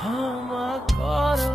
ক্ষমা করো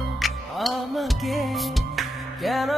আমাকে। কেন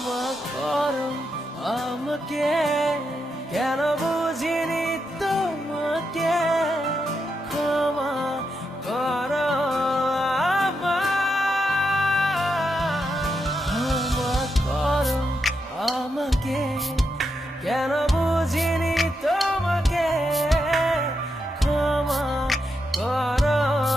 ক্ষমা করো আমাকে। কেন বুঝিনি তোমাকে? ক্ষমা করো ক্ষমা করো আমাকে। কেন বুঝিনি তোমাকে? ক্ষমা কর